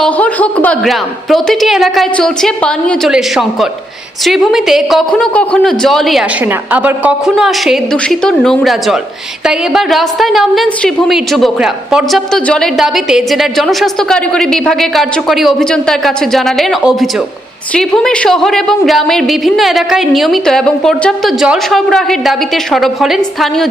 শহর হোক বা গ্রাম, প্রতিটি এলাকায় চলছে পানীয় জলের সংকট। শ্রীভূমিতে কখনো কখনো জলই আসে না, আবার কখনো আসে দূষিত নোংরা জল। তাই এবার রাস্তায় নামলেন শ্রীভূমির যুবকরা। পর্যাপ্ত জলের দাবিতে জেলার জনস্বাস্থ্য কারিগরি বিভাগের কার্যকরী অভিযন্তার কাছে জানালেন অভিযোগ। শ্রীভূমি শহর এবং গ্রামের বিভিন্ন এলাকায় নিয়মিত এবং পর্যাপ্ত জল সরবরাহের দাবিতে সরব হলেন স্থানীয়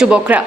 যুবকরা।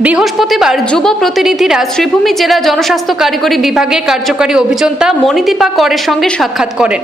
বৃহস্পতিবার যুব প্রতিনিধিরা শ্রীভূমি জেলা জনস্বাস্থ্য কারিগরি বিভাগের কার্যকারী অভিযন্তা মণিদীপা করের সঙ্গে সাক্ষাৎ করেন।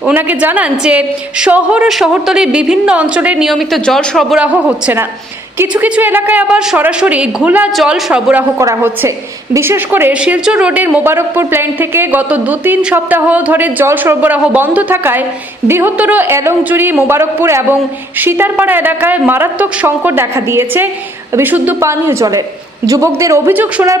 ওনাকে জানান যে, শহর ও শহরতলির বিভিন্ন অঞ্চলে নিয়মিত জল সরবরাহ হচ্ছে না। কিছু কিছু এলাকায় আবার সরাসরি ঘোলা জল সরবরাহ করা হচ্ছে। বিশেষ করে শিলচর রোডের মোবারকপুর প্ল্যান্ট থেকে গত দু তিন সপ্তাহ ধরে জল সরবরাহ বন্ধ থাকায় বৃহত্তর এলংচুরি মোবারকপুর এবং সীতারপাড়া এলাকায় মারাত্মক সংকট দেখা দিয়েছে। বিশুদ্ধ পানীয় জলের যুবকদের অভিযোগ শোনার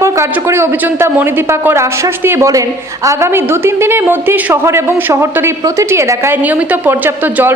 পর কার্যকরী অভিযন্তা মণিদীপা কর আশ্বাস দিয়ে বলেন, আগামী দু তিন দিনের মধ্যে শহর এবং শহরতলির প্রতিটি এলাকায় নিয়মিত পর্যাপ্ত জল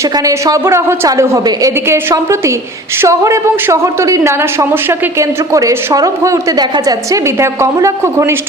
সেখানে সরবরাহ চালু হবে। এদিকে সম্প্রতি শহর এবং শহরতলির নানা সমস্যাকে কেন্দ্র করে সরব হয়ে উঠতে দেখা যাচ্ছে বিধায়ক কমলাক্ষ ঘনিষ্ঠ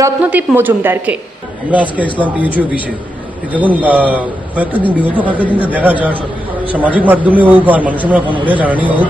রত্নদীপ মজুমদারকে। আমরা আজকে ইসলাম পিএইচি অফিসে। দেখুন কয়েকটা দিন, বিগত কয়েকটা দিন দেখা যায় সামাজিক মাধ্যমে হোক আর মানুষ আমরা ফোন করে জানানি হোক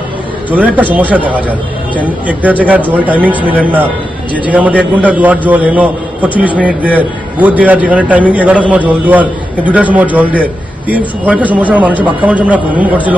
জলের একটা সমস্যা দেখা যায়। যেন একটা জায়গায় জল টাইমিংস মিলেন না। যে জায়গার মধ্যে এক ঘণ্টা দুয়ার জল, এনো পঁচল্লিশ মিনিট দেয় বহুত জায়গা যেখানে টাইমিং এগারোটার সময় জল দেওয়ার দুটার সময় জল দেয় এই কয়েকটা সমস্যা মানুষের বাক্যা মানুষ আমরা ফোন করছিল।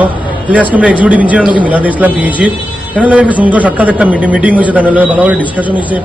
আজকে আমরা এক্সিকিউটিভ ইঞ্জিনিয়ার লোক মিলাতে ইসলাম পিএইচি তাহলে একটা সুন্দর সাক্ষাৎ একটা মিটিং হয়েছে তাহলে ভালো করে ডিসকাশন হয়েছে।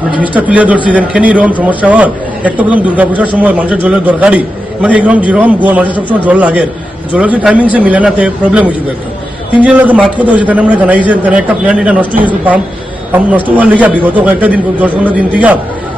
আমি জিনিসটা তুলে ধরছি যেন খেনি এরকম সমস্যা হয়। একটা প্রথম দুর্গা পূজার সময় মানুষের জলের দরকারই। মানে এরকম যেরকম গোয়ার মানুষের সবসময় জল লাগে। জলের যে টাইমিং সে মিলে না, তে প্রবলেম হয়েছিল একটা। তিনজন লোক মাত কথা হয়েছে, তাহলে আমরা জানাইছি তাহলে একটা প্ল্যান এটা নষ্ট হয়েছে পাম্প নষ্ট হওয়ার লেগে বিগত কয়েকটা দিন, দশ পনেরো দিন থেকে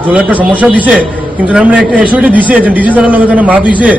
জলের একটা সমস্যা দিছে। কিন্তু আমরা একটা এসওটি দিছে, যে ডিসি তার তাহলে মাত হয়েছে।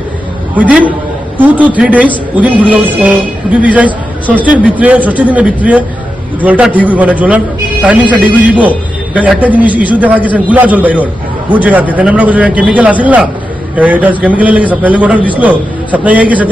Within two two three days within Durga ষষ্ঠীর ভিতরে ষষ্ঠী দিনের ভিতরে জলটা ঠিক হইব মানে জলের টাইমিংটা ঠিক হয়ে যাব একটা জিনিস ইস্যু দেখা গেছে, গুলা জল বাইরের বহুত জায়গাতে। তাহলে আমরা কেমিক্যাল আসিল না এটা কেমিক্যালের লাগে সাপ্লাই অর্ডার দিছিল। সাপ্লাই হয়ে গেছে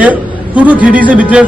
টু টু থ্রি ডেজের ভিতরে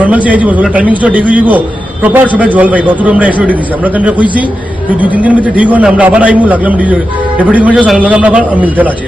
নর্মাল সে যাব। জলের টাইমিংসটা ঠিক হয়ে যাব। প্রপার সবাই জল পাইব অতটুকু আমরা এসে দিছি। আমরা তাহলে কইছি যে দুই তিন দিন ভিতরে ঠিক হয় না। আমরা আবার আইমু, লাগলাম ডেপুটি কমিশনার স্যারের লগে আমরা আবার মিলতে আছি।